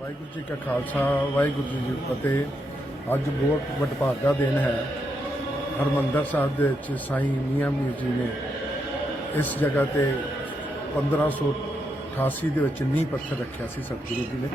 ਵਾਹਿਗੁਰੂ ਜੀ ਕਾ ਖਾਲਸਾ ਵਾਹਿਗੁਰੂ ਜੀ ਕੀ ਫਤਿਹ ਅੱਜ ਬਹੁਤ ਵਡਭਾਗਾ ਦਿਨ ਹੈ। ਹਰਮੰਦਰ ਸਾਹਿਬ ਦੇ ਵਿੱਚ ਸਾਈਂ ਮੀਆਂ ਮੀਰ ਜੀ ਨੇ ਇਸ ਜਗ੍ਹਾ ਤੇ 1500 1588 ਦੇ ਵਿੱਚ ਨੀਂਹ ਪੱਥਰ ਰੱਖਿਆ ਸੀ ਸਤਿਗੁਰੂ ਜੀ ਨੇ।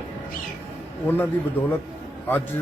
ਉਹਨਾਂ ਦੀ ਬਦੌਲਤ ਅੱਜ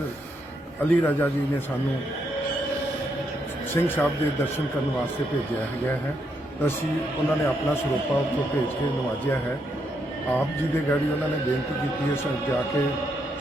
ਅਲੀ ਰਾਜਾ ਜੀ ਨੇ ਸਾਨੂੰ ਸਿੰਘ ਸਾਹਿਬ ਦੇ ਦਰਸ਼ਨ ਕਰਨ ਵਾਸਤੇ ਭੇਜਿਆ ਗਿਆ ਹੈ। ਅਸੀਂ ਉਹਨਾਂ ਨੇ ਆਪਣਾ ਸਰੋਪਾ ਉੱਥੋਂ ਭੇਜ ਕੇ ਨਵਾਜਿਆ ਹੈ। ਆਪ ਜੀ ਦੇ ਗਾੜੀ ਉਹਨਾਂ ਨੇ ਬੇਨਤੀ ਕੀਤੀ ਹੈ, ਸਰ, ਜਾ ਕੇ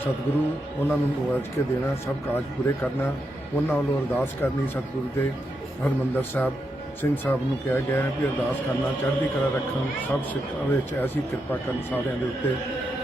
ਸਤਿਗੁਰੂ ਉਹਨਾਂ ਨੂੰ ਨਵਾਜ ਕੇ ਦੇਣਾ, ਸਭ ਕਾਜ ਪੂਰੇ ਕਰਨਾ। ਉਹਨਾਂ ਵੱਲੋਂ ਅਰਦਾਸ ਕਰਨੀ ਸਤਿਗੁਰੂ ਦੇ ਹਰਮੰਦਰ ਸਾਹਿਬ ਸਿੰਘ ਸਾਹਿਬ ਨੂੰ ਕਿਹਾ ਗਿਆ ਹੈ ਵੀ ਅਰਦਾਸ ਕਰਨਾ ਚੜ੍ਹਦੀ ਕਲਾ ਰੱਖਣ, ਸਭ ਸਿੱਖਾਂ ਵਿੱਚ ਐਸੀ ਕਿਰਪਾ ਕਰਨ ਸਾਰਿਆਂ ਦੇ ਉੱਤੇ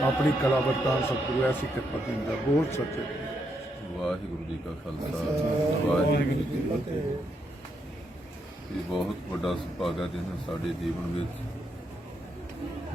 ਆਪਣੀ ਕਲਾ ਵਰਤਾਨ ਸਤਿਗੁਰੂ, ਐਸੀ ਕਿਰਪਾ ਦਿੰਦਾ ਬੋਲ ਸੱਚੇ। ਵਾਹਿਗੁਰੂ ਜੀ ਕਾ ਖਾਲਸਾ, ਵਾਹਿਗੁਰੂ ਜੀ ਕੀ ਫਤਿਹ। ਇਹ ਬਹੁਤ ਵੱਡਾ ਸੁਭਾਗਾ ਦਿਨ ਹੈ ਸਾਡੇ ਜੀਵਨ ਵਿੱਚ,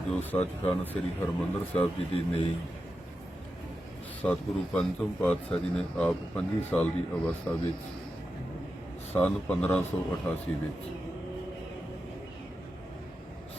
ਜੋ ਸੱਚਖੰਡ ਸ੍ਰੀ ਹਰਮੰਦਰ ਸਾਹਿਬ ਜੀ ਦੀ ਨੇ ਸਤਿਗੁਰੂ ਪੰਚਮ ਪਾਤਸ਼ਾਹ ਜੀ ਨੇ ਆਪ 25 ਸਾਲ ਦੀ ਅਵਸਥਾ ਵਿੱਚ ਸਨ 1588 ਵਿੱਚ।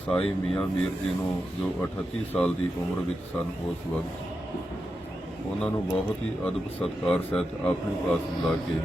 ਸਾਈ ਮੀਆਂ ਮੀਰ ਜੀ ਨੂੰ ਜੋ 38 ਸਾਲ ਦੀ ਉਮਰ ਵਿੱਚ ਸਨ, ਉਸ ਵਕਤ ਉਹਨਾਂ ਨੂੰ ਬਹੁਤ ਹੀ ਅਦਬ ਸਤਕਾਰ ਸਹਿਤ ਆਪਣੇ ਪਾਸ ਬੁਲਾ ਕੇ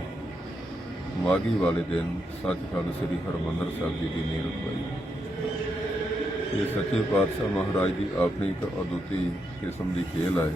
ਮਾਗੀ ਵਾਲੇ ਦਿਨ ਸੱਚਖੰਡ ਸ੍ਰੀ ਹਰਮੰਦਰ ਸਾਹਿਬ ਜੀ ਦੀ ਨੀਂਹ ਰਖਵਾਈ। ਇਹ ਸੱਚੇ ਪਾਤਸ਼ਾਹ ਮਹਾਰਾਜ ਦੀ ਆਪਣੀ ਇੱਕ ਅਦੁੱਤੀ ਕਿਸਮ ਦੀ ਖੇਲ ਹੈ।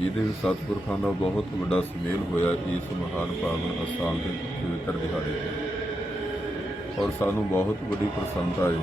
ਜਿਹਦੇ ਵਿੱਚ ਸਤਿਪੁਰਖਾਂ ਦਾ ਬਹੁਤ ਵੱਡਾ ਸੁਮੇਲ ਹੋਇਆ ਇਸ ਮਹਾਨ ਪਾਵਨ ਅਸਥਾਨ ਦੇ ਪਵਿੱਤਰ ਦਿਹਾੜੇ ਤੇ। ਔਰ ਸਾਨੂੰ ਬਹੁਤ ਵੱਡੀ ਪ੍ਰਸੰਨਤਾ ਹੈ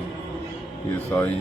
ਕਿ ਸਾਈਂ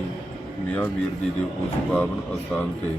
ਮੀਆਂ ਵੀਰ ਜੀ ਦੇ ਉਸ ਪਾਵਨ ਅਸਥਾਨ ਤੇ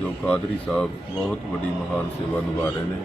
ਜੋ ਕਾਦਰੀ ਸਾਹਿਬ ਬਹੁਤ ਵੱਡੀ ਮਹਾਨ ਸੇਵਾ ਨਿਭਾ ਰਹੇ ਨੇ,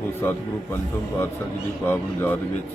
ਉਹ ਸਤਿਗੁਰੂ ਪੰਚਮ ਪਾਤਸ਼ਾਹ ਜੀ ਦੀ ਪਾਵਨ ਯਾਦ ਵਿੱਚ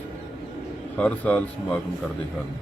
ਹਰ ਸਾਲ ਸਮਾਗਮ ਕਰਦੇ ਹਨ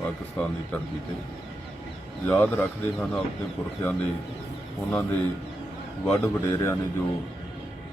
ਪਾਕਿਸਤਾਨ ਦੀ ਧਰਤੀ ਤੇ। ਯਾਦ ਰੱਖਦੇ ਹਨ ਆਪਣੇ ਪੁਰਖਿਆਂ ਦੇ, ਉਹਨਾਂ ਦੇ ਵੱਡ ਵਡੇਰਿਆਂ ਨੇ ਜੋ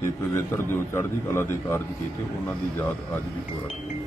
ਇਹ ਪਵਿੱਤਰ ਜੋ ਚੜ੍ਹਦੀ ਕਲਾ ਦੇ ਕਾਰਜ ਕੀਤੇ, ਉਹਨਾਂ ਦੀ ਯਾਦ ਅੱਜ ਵੀ ਹੋ ਰੱਖਦੇ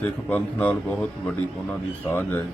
ਸਿੱਖ ਪੰਥ ਨਾਲ ਬਹੁਤ ਵੱਡੀ ਉਹਨਾਂ ਦੀ ਸਾਂਝ ਹੈ।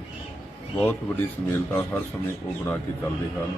ਬਹੁਤ ਵੱਡੀ ਸਮੇਲਤਾ ਹਰ ਸਮੇਂ ਉਹ ਬਣਾ ਕੇ ਚੱਲਦੇ ਹਨ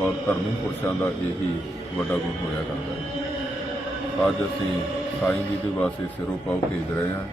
ਔਰ ਧਰਮੀ ਪੁਰਸ਼ਾਂ ਦਾ ਇਹੀ ਵੱਡਾ ਗੁਣ ਹੋਇਆ ਕਰਦਾ ਹੈ। ਅੱਜ ਅਸੀਂ ਸਾਈਂ ਜੀ ਦੇ ਵਾਸਤੇ ਸਿਰੋਂ ਪਾਉ ਭੇਜ ਰਹੇ ਹਾਂ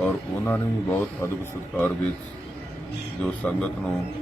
ਔਰ ਉਹਨਾਂ ਨੇ ਵੀ ਬਹੁਤ ਅਦਬ ਸਤਿਕਾਰ ਵਿੱਚ ਜੋ ਸੰਗਤ ਨੂੰ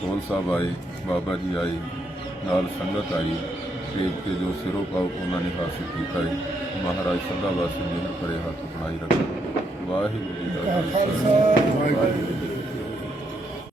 ਸੋਲ ਸਾਹਿਬ ਆਏ, ਬਾਬਾ ਜੀ ਆਏ ਨਾਲ ਸੰਗਤ ਆਈ ਭੇਜ ਕੇ ਜੋ ਸਿਰੋਂ ਪਾਉ ਉਹਨਾਂ ਨੇ ਹਾਸਿਲ ਕੀਤਾ ਹੈ ਮਹਾਰਾਜ ਸਦਾ ਵਾਸਤੇ ਮਿਹਰ ਕਰੇ ਹੱਥ ਬਣਾਈ ਰੱਖੇ ਵਾਹਿਗੁਰੂ ਜੀ ਕਾ ਖਾਲਸਾ। ਵਾਹਿਗੁਰੂ ਜੀ